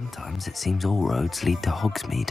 Sometimes it seems all roads lead to Hogsmeade.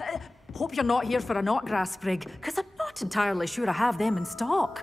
Uh, hope you're not here for a knotgrass sprig, because I'm not entirely sure I have them in stock.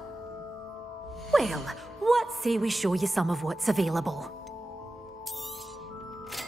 Well, what say we show you some of what's available?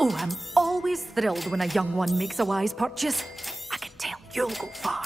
Oh, I'm always thrilled when a young one makes a wise purchase. I can tell you'll go far.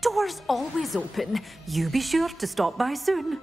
Doors always open. You be sure to stop by soon.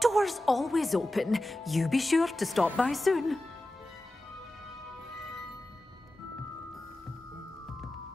Doors always open. You be sure to stop by soon.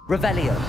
Revelio.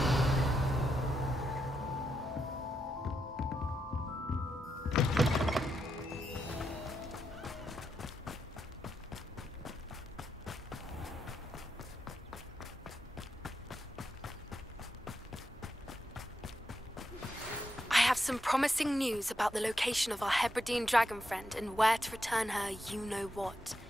I have some promising news about the location of our Hebridean dragon friend and where to return her you know what.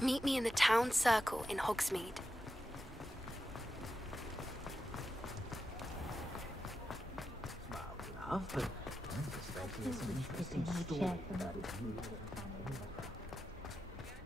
Meet me in the town circle in Hogsmeade.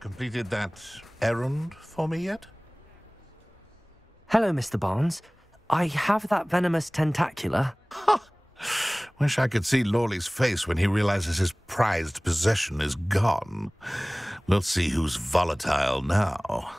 Completed that errand for me yet? Hello, Mr. Barnes. I have that venomous tentacula. Wish I could see Lawley's face when he realizes his prized possession is gone. We'll see who's volatile now.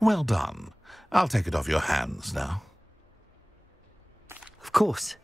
Well done. I'll take it off your hands now. Of course.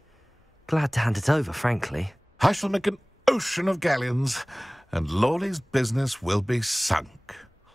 Glad to hand it over, frankly. I shall make an ocean of galleons, and Lawley's business will be sunk.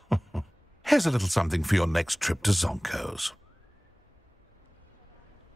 Here's a little something for your next trip to Zonko's.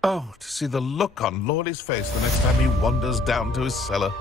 Oh, to see the look on Lawley's face the next time he wanders down to his cellar.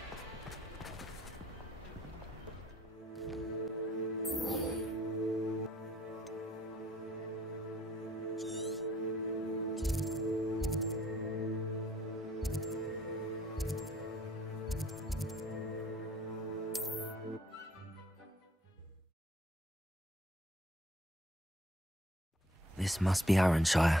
Must be Aranshire.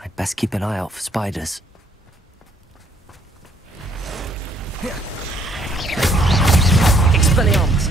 I'd best keep an eye out for spiders. Expelliarmus.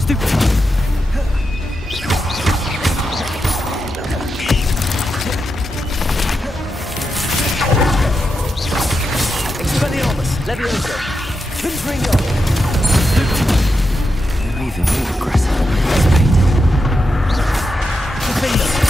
Stupid. Expelliarmus. Confringo. You're even more aggressive Confringo.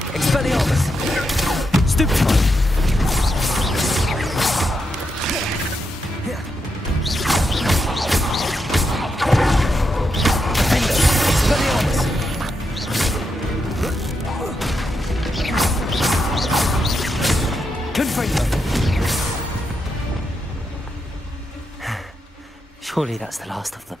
Surely that's the last of them.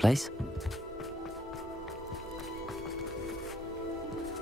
Place.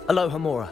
Alohomora.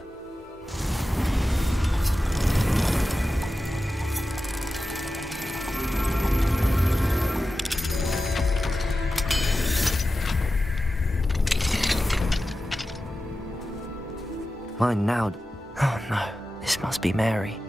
Mine now. Oh no, this must be Mary.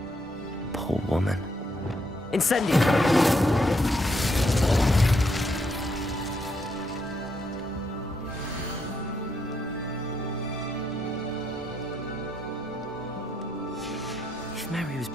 Poor woman. Incendio!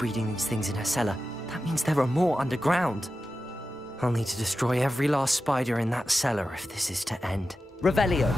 Breeding these things in her cellar, that means there are more underground. I'll need to destroy every last spider in that cellar if this is to end. Revelio!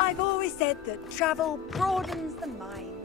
I've always said that travel broadens the mind.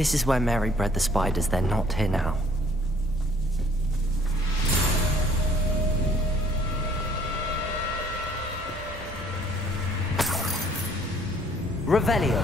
This is where Mary bred the spiders, they're not here now. Revelio.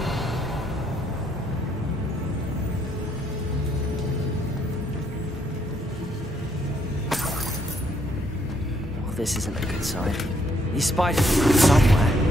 Well, this isn't a good sign. These spiders are somewhere.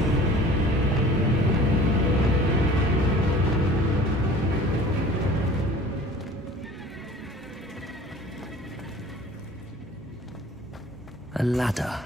Ladder.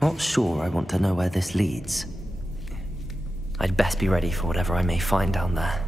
Not sure I want to know where this leads. I'd best be ready for whatever I may find down there.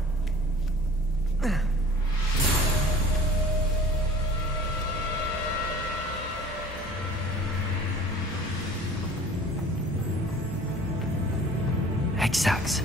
Exact.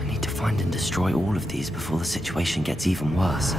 I need to find and destroy all of these before the situation gets even worse.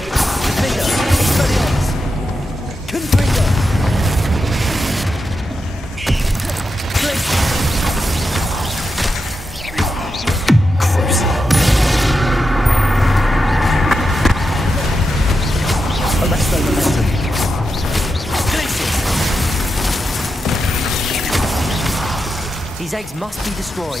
Must be destroyed.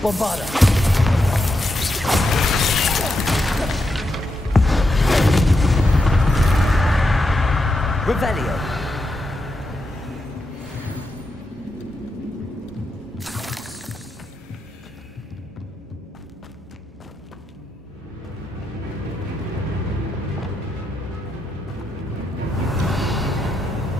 Bombarda!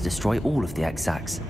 To destroy all of the Exacs.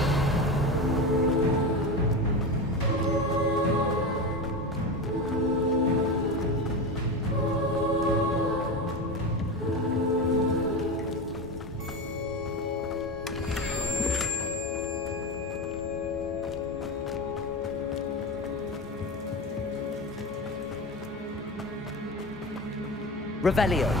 Revelio!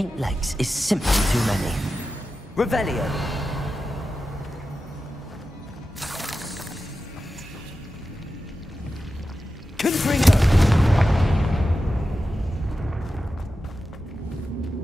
Eight legs is simply too many. Revelio! Confringo!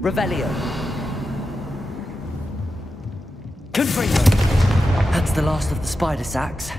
Revelio! Confringo! That's the last of the spider sacks.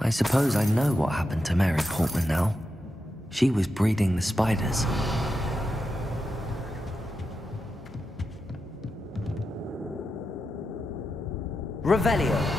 I suppose I know what happened to Mary Portman now. She was breeding the spiders. Revelio!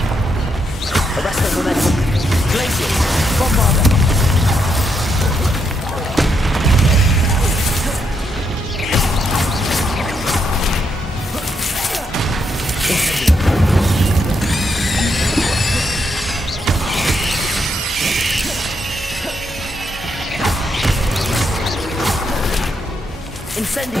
Incendio.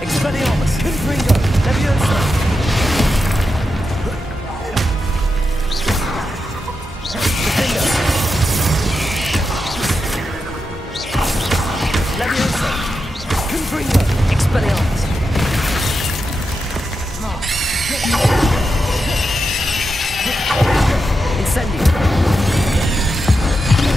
Expelliarmus. Confringo. Levioso.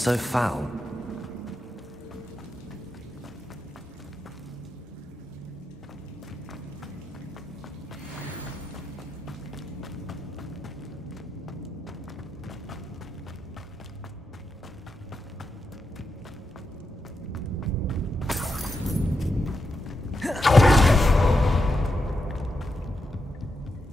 So foul.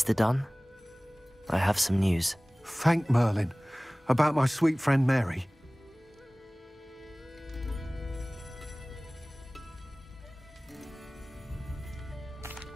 Mr. Dunn, I have some news. Thank Merlin. About my sweet friend Mary.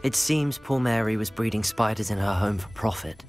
It seems poor Mary was breeding spiders in her home for profit,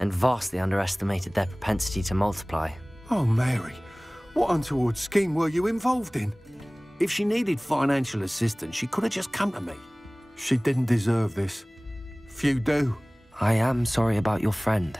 and vastly underestimated their propensity to multiply. Oh, Mary. What untoward scheme were you involved in? If she needed financial assistance, she could have just come to me. She didn't deserve this. Few do. I am sorry about your friend.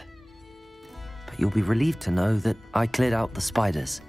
But you'll be relieved to know that I cleared out the spiders.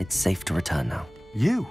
It's safe to return now. You?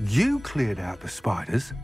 You cleared out the spiders?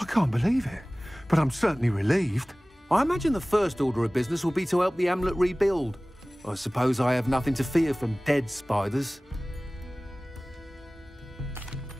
I can't believe it. But I'm certainly relieved. I imagine the first order of business will be to help the amulet rebuild. I suppose I have nothing to fear from dead spiders.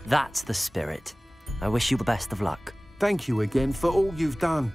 That's the spirit. I wish you the best of luck. Thank you again for all you've done.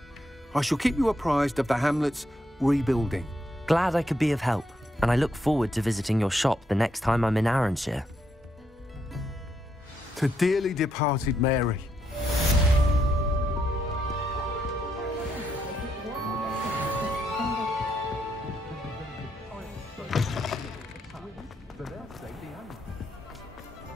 I shall keep you apprised of the hamlet's rebuilding. Glad I could be of help, and I look forward to visiting your shop the next time I'm in Aranshire. To dearly departed Mary.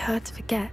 Her to forget.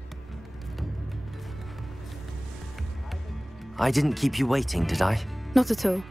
I didn't keep you waiting, did I? Not at all.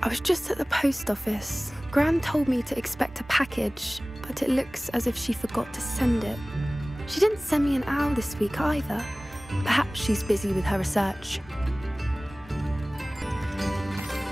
I was just at the post office. Gran told me to expect a package, but it looks as if she forgot to send it. She didn't send me an owl this week either. Perhaps she's busy with her research.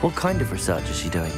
What kind of research is she doing?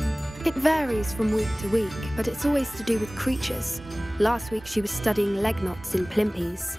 It varies from week to week, but it's always to do with creatures. Last week she was studying leg knots in Plimpies.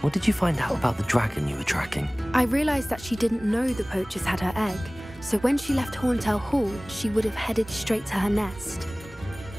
What did you find out about the dragon you were tracking? I realized that she didn't know the poachers had her egg, so when she left Horntail Hall, she would have headed straight to her nest.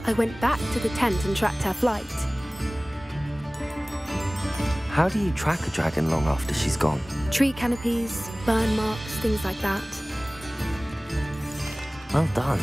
I went back to the tent and tracked her flight. How do you track a dragon long after she's gone? Tree canopies, burn marks, things like that. Well done.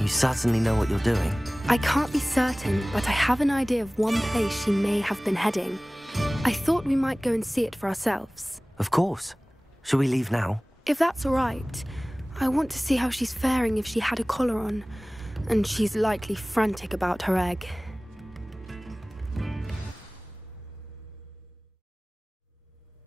You certainly know what you're doing. I can't be certain, but I have an idea of one place she may have been heading. I thought we might go and see it for ourselves. Of course. Shall we leave now? If that's all right, I want to see how she's faring if she had a collar on. And she's likely frantic about her egg.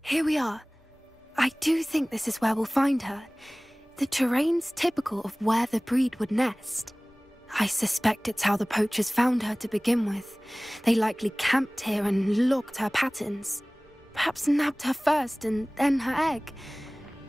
Here we are. I do think this is where we'll find her. The terrain's typical of where the breed would nest. I suspect it's how the poachers found her to begin with. They likely camped here and logged her patterns. Perhaps nabbed her first and then her egg.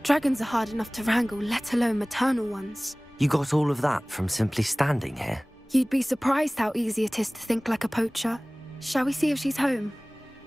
Dragons are hard enough to wrangle, let alone maternal ones. You got all of that from simply standing here. You'd be surprised how easy it is to think like a poacher. Shall we see if she's home?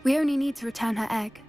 We only need to return her egg.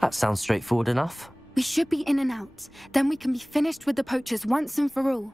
That sounds straightforward enough. We should be in and out. Then we can be finished with the poachers once and for all.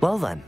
Well then,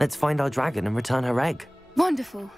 let's find our dragon and return her egg. Wonderful.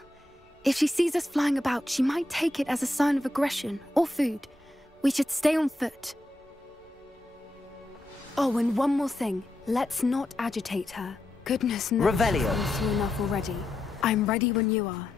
If she sees us flying about, she might take it as a sign of aggression or food. We should stay on foot. Oh, and one more thing. Let's not agitate her. Goodness knows Revelio. enough already. I'm ready when you are.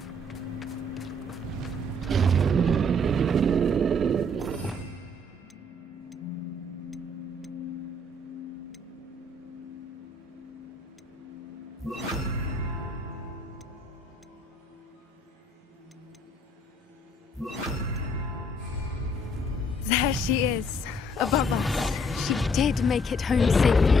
She is, above us. She did make it home safely.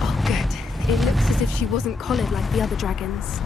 Oh, good. It looks as if she wasn't collared like the other dragons.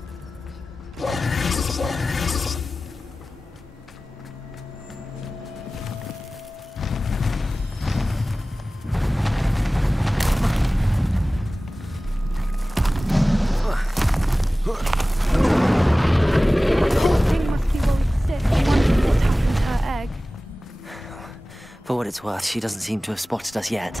For what it's worth, she doesn't seem to have spotted us yet.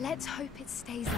Let's hope it stays up.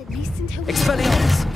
At least until we Expelliarmus!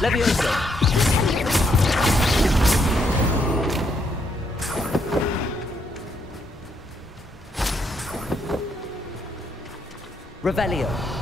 Leviosa! Revelio.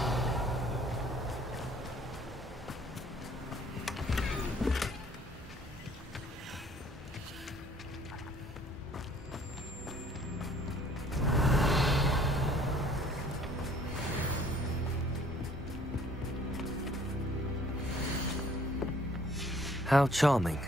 How charming.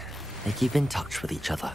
They keep in touch with each other.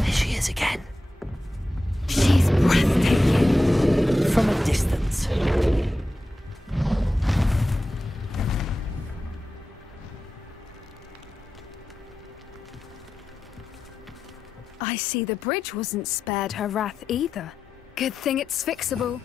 There she is again. She's breathtaking. From a distance. I see the bridge wasn't spared her wrath either. Good thing it's fixable.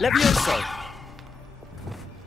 Levioso!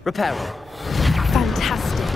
repair. Fantastic.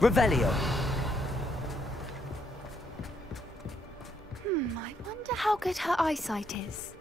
Revelio. Hmm, I wonder how good her eyesight is.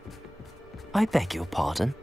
I beg your pardon?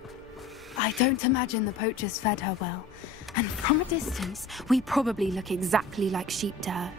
I don't imagine the poachers fed her well. And from a distance, we probably look exactly like sheep to her.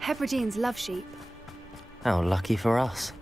Hebrideans love sheep. How lucky for us.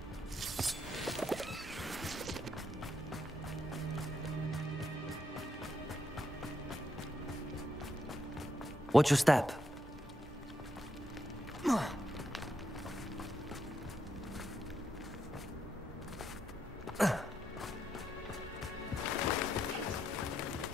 Watch your step.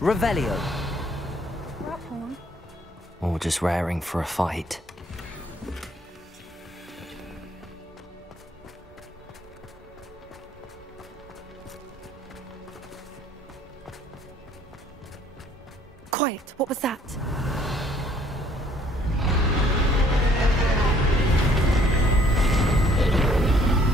Revelio. Just raring for a fight.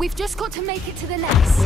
We've just got to make it to the nest.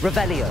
Revelio.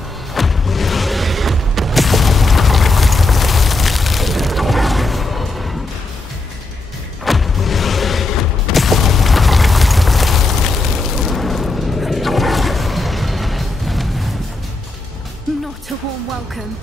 Not a warm welcome.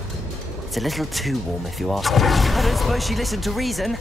It's a little too warm if you ask me. I don't suppose she listened to reason.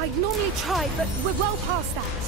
I'd normally try, but we're well past that.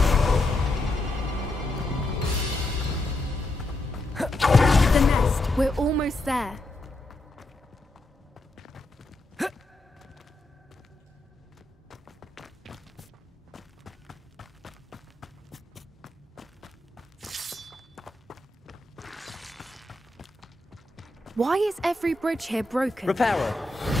Why is every bridge here broken? Reparo.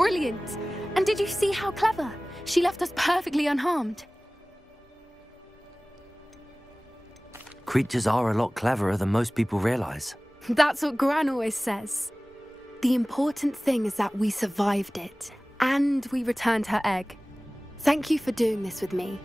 Brilliant! And did you see how clever? She left us perfectly unharmed. Creatures are a lot cleverer than most people realize. That's what Gran always says. The important thing is that we survived it, and we returned her egg. Thank you for doing this with me.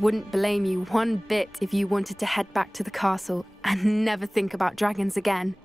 Wouldn't blame you one bit if you wanted to head back to the castle and never think about dragons again.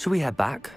Shall we head back?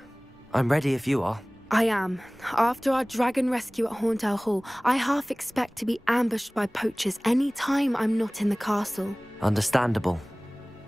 I'm ready if you are. I am. After our dragon rescue at Horndale Hall, I half expect to be ambushed by poachers any time I'm not in the castle. Understandable.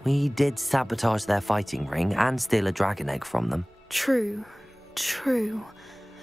We did sabotage their fighting ring and steal a dragon egg from them. True, true.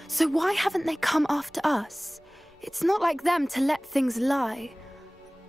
So why haven't they come after us? It's not like them to let things lie.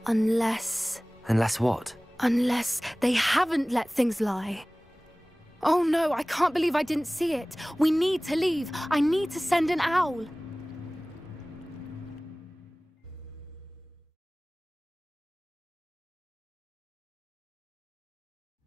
Unless. Unless what? Unless they haven't let things lie. Oh no, I can't believe I didn't see it. We need to leave. I need to send an owl.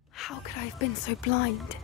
How could I have been so blind?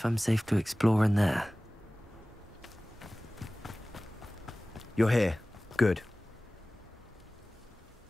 If I'm safe to explore in there. You're here. Good.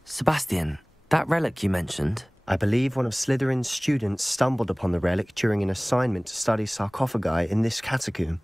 Sebastian, that relic you mentioned, I believe one of Slytherin's students stumbled upon the relic during an assignment to study sarcophagi in this catacomb.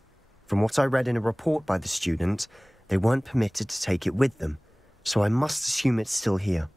From what I read in a report by the student, they weren't permitted to take it with them, so I must assume it's still here.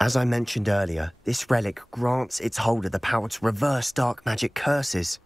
As I mentioned earlier, this relic grants its holder the power to reverse dark magic curses.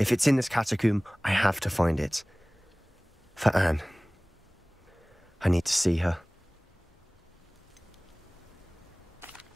If it's in this catacomb, I have to find it. For Anne. I need to see her.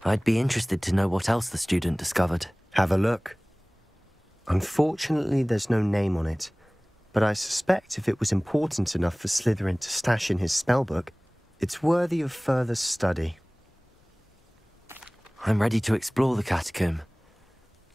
I'd be interested to know what else the student discovered. Have a look. Unfortunately, there's no name on it, but I suspect if it was important enough for Slytherin to stash in his spellbook, it's worthy of further study. I'm ready to explore the catacomb.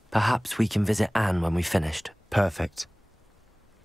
Perhaps we can visit Anne when we've finished. Perfect.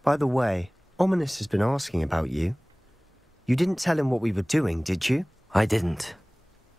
By the way, Ominis has been asking about you. You didn't tell him what we were doing, did you? I didn't.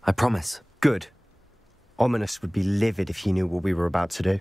I promise. Good. Ominis would be livid if he knew what we were about to do.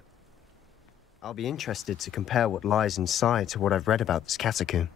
I'll be interested to compare what lies inside to what I've read about this catacomb.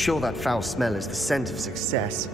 Sure that foul smell is the scent of success.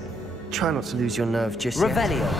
Try not to lose your nerve just yet. Revelio.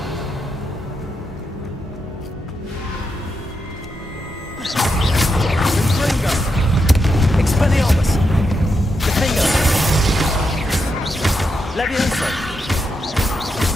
Levioso!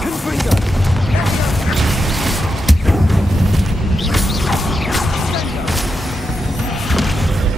Confringo!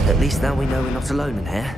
At least now we know we're not alone in here.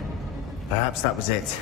Perhaps that was it.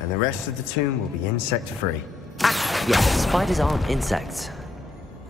And the rest of the tomb will be insect-free. Yeah, spiders aren't insects.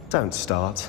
Don't start.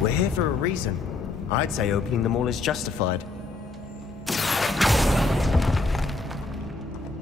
We're here for a reason. I'd say opening them all is justified.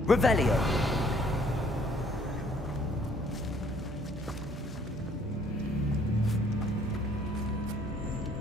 Revelio.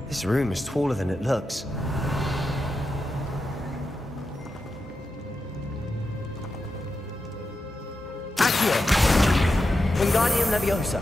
This room is taller than it looks. Wingardium Leviosa.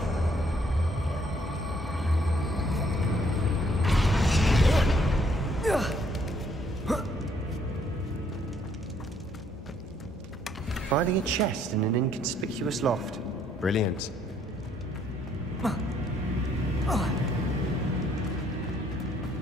Finding a chest in an inconspicuous loft. Brilliant.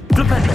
Flipendo.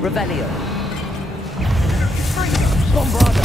Revelio. Bombarda!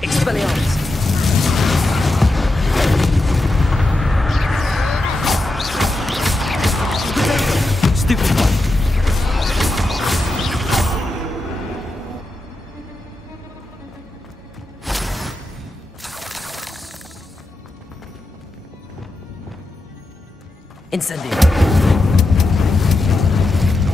Expelliarmus! Stupefy!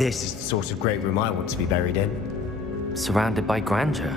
This is the sort of great room I want to be buried in. Surrounded by grandeur.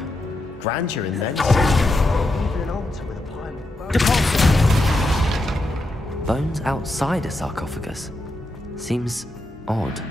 Grandeur in then. Even an altar with a pile of bones. Bones outside a sarcophagus. Seems odd.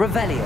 Revelio.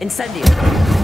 Incendio.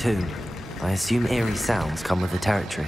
Tomb. I assume eerie sounds come with the territory.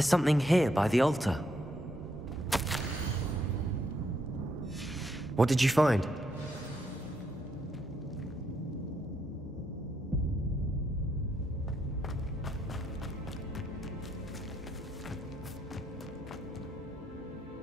There's something here by the altar. What did you find?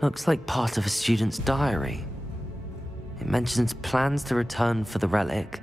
Looks like part of a student's diary. It mentions plans to return for the relic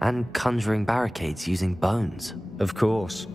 and conjuring barricades using bones. Of course.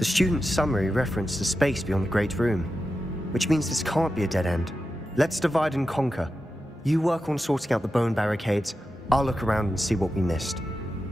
The student's summary referenced the space beyond the Great Room, which means this can't be a dead end. Let's divide and conquer. You work on sorting out the bone barricades, I'll look around and see what we missed.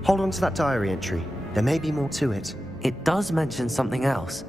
Hold on to that diary entry. There may be more to it. It does mention something else.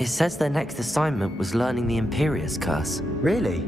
It says their next assignment was learning the Imperius Curse. Really?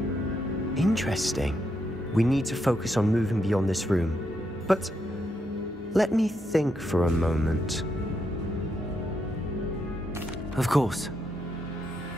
Interesting. We need to focus on moving beyond this room. But let me think for a moment. Of course.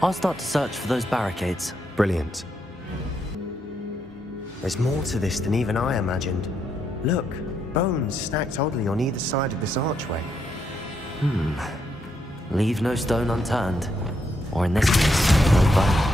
I'll start to search for those barricades. Brilliant. There's more to this than even I imagined. Look, bones stacked oddly on either side of this archway. Hmm. Leave no stone unturned. Or in this case, no bone.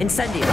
Incendio.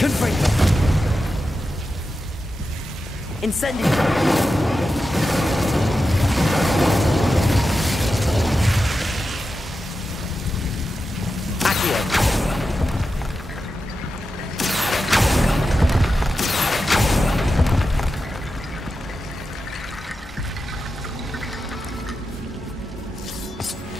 Confringo. Incendio.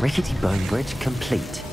Rickety Bone Bridge complete.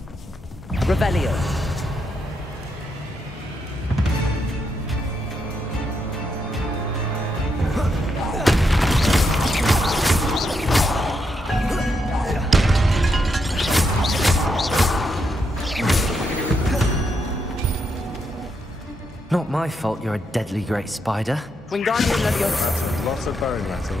Fault you're a deadly great spider. Wingardium Leviosa. Lots of bone rattle.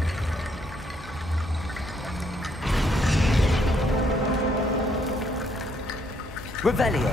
Revelio.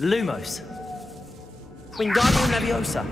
Lumos. Wingardium Leviosa.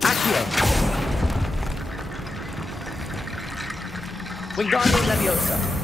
Accio. Wingardium Leviosa.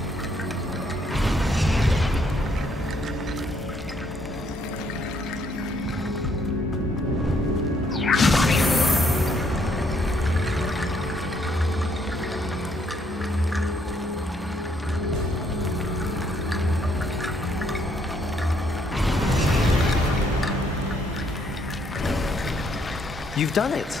You've done it.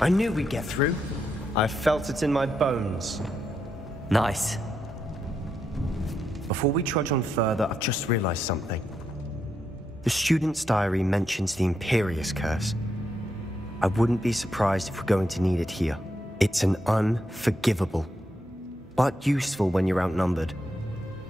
I knew we'd get through. I felt it in my bones. Nice. Before we trudge on further, I've just realized something. The student's diary mentions the Imperius Curse. I wouldn't be surprised if we're going to need it here. It's an unforgivable, but useful when you're outnumbered.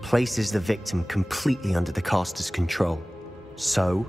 Places the victim completely under the caster's control. So,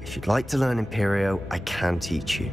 if you'd like to learn Imperio, I can teach you.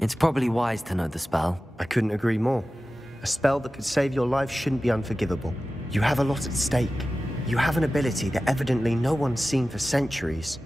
It's probably wise to know the spell. I couldn't agree more. A spell that could save your life shouldn't be unforgivable. You have a lot at stake. You have an ability that evidently no one's seen for centuries.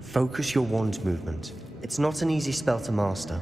Focus your wand movement. It's not an easy spell to master.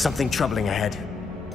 Something troubling ahead.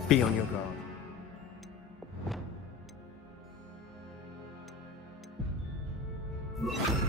Be on your guard. Revelio.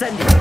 Incendio.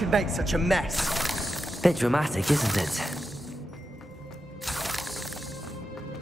Could make such a mess. Bit dramatic, isn't it?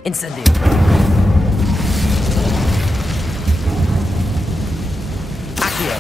Incendio. Accio.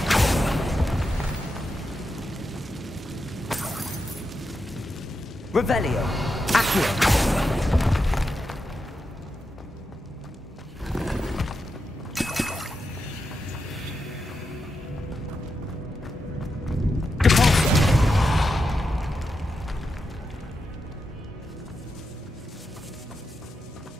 Revelio. Accio.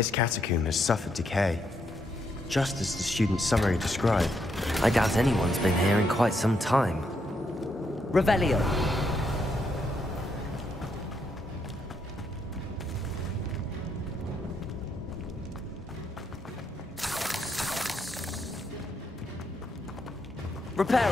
This catacomb has suffered decay, just as the student summary described. I doubt anyone's been here in quite some time. Revelio. Reparo.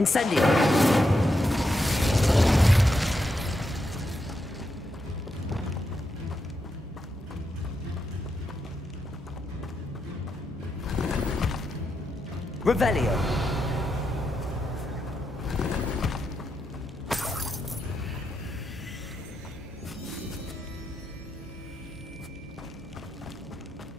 Incendio.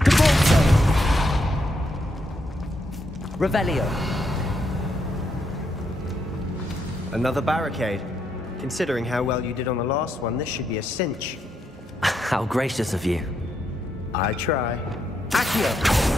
Cavolto. Revelio. Another barricade. Considering how well you did on the last one, this should be a cinch. How gracious of you. I try. Accio.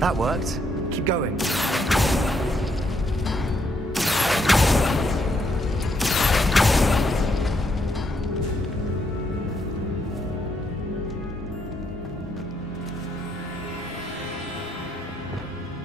That worked. Keep going.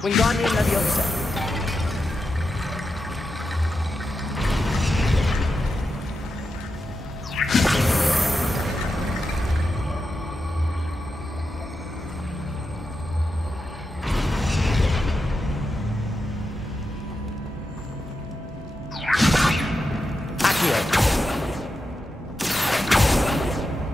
Wingardium Leviosa.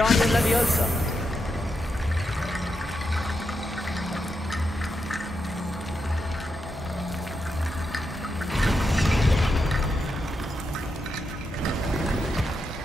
Wingardium Leviosa.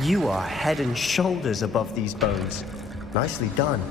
You are head and shoulders above these bones. Nicely done.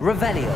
Revelio.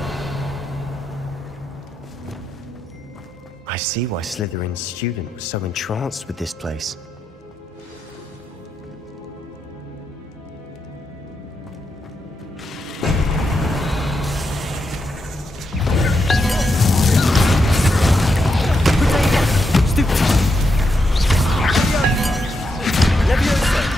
I see why Slytherin's student was so entranced with this place.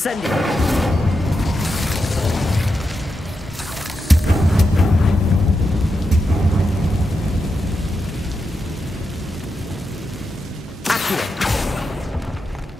Incendio!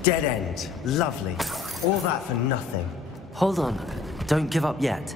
Dead end. Lovely. All that for nothing. Hold on. Don't give up yet.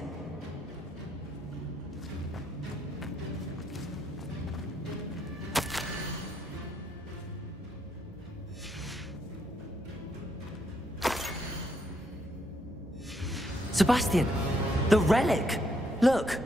The relic! Look!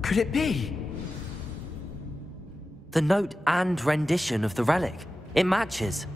Could it be? The note and rendition of the relic. It matches.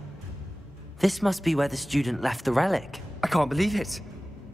This must be where the student left the relic. I can't believe it.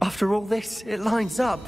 After all this, it lines up.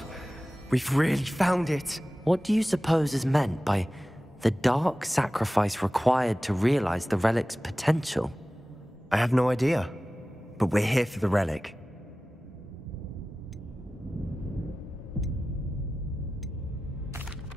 We've really found it. What do you suppose is meant by the dark sacrifice required to realize the relic's potential? I have no idea. But we're here for the relic.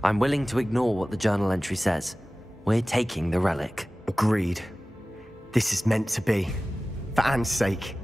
I'm willing to ignore what the journal entry says. We're taking the relic. Agreed. This is meant to be. For Anne's sake,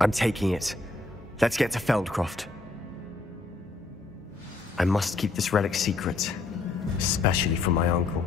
I'm taking it. Let's get to Feldcroft. I must keep this relic secret, especially from my uncle.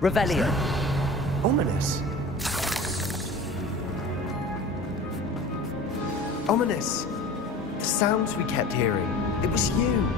Revelio. Ominis. Ominis. The sounds we kept hearing. It was you.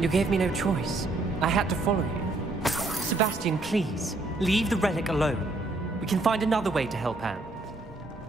You gave me no choice. I had to follow you. Sebastian, please, leave the relic alone. We can find another way to help Anne.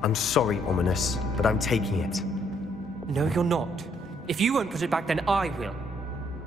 I'm sorry, Ominis, but I'm taking it. No, you're not. If you won't put it back, then I will.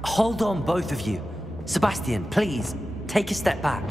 Hold on, both of you. Sebastian, please, take a step back.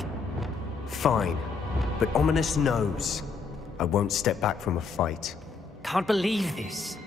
Fine. But Ominis knows. I won't step back from a fight. Can't believe this.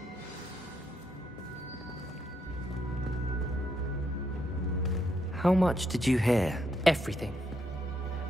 How much did you hear? Everything.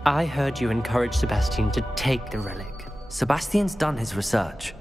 I heard you encourage Sebastian to take the relic. Sebastian's done his research.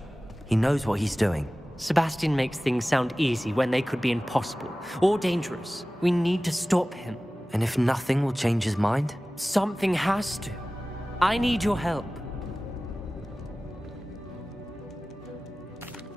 He knows what he's doing. Sebastian makes things sound easy when they could be impossible or dangerous. We need to stop him. And if nothing will change his mind? Something has to. I need your help.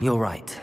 You're right.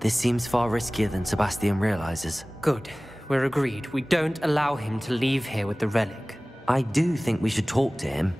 This seems far riskier than Sebastian realizes. Good. We're agreed. We don't allow him to leave here with the relic. I do think we should talk to him,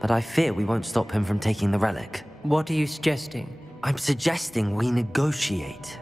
but I fear we won't stop him from taking the relic. What are you suggesting? I'm suggesting we negotiate.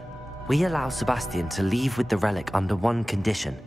We allow Sebastian to leave with the relic under one condition.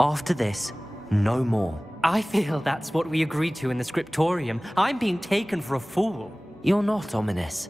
After this, no more. I feel that's what we agreed to in the scriptorium. I'm being taken for a fool. You're not, Ominis.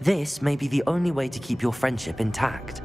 This may be the only way to keep your friendship intact.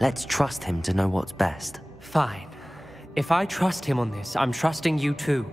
Let's trust him to know what's best. Fine. If I trust him on this, I'm trusting you too.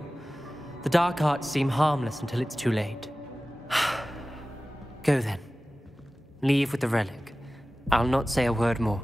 The dark arts seem harmless until it's too late. Go then. Leave with the relic. I'll not say a word more.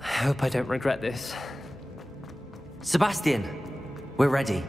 I hope I don't regret this. Sebastian, we're ready.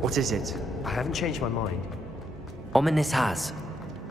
What is it? I haven't changed my mind. Ominis has.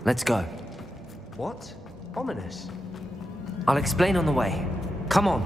Let's go. What? Ominis? I'll explain on the way. Come on.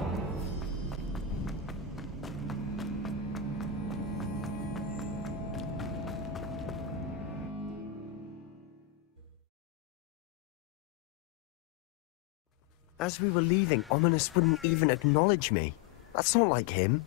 As we were leaving, Ominis wouldn't even acknowledge me. That's not like him.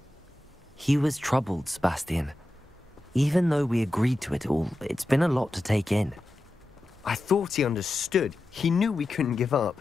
He was troubled, Sebastian. Even though we agreed to it all, it's been a lot to take in. I thought he understood. He knew we couldn't give up.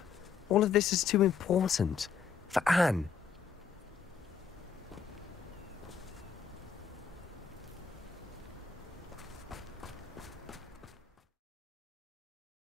All of this is too important. For Anne.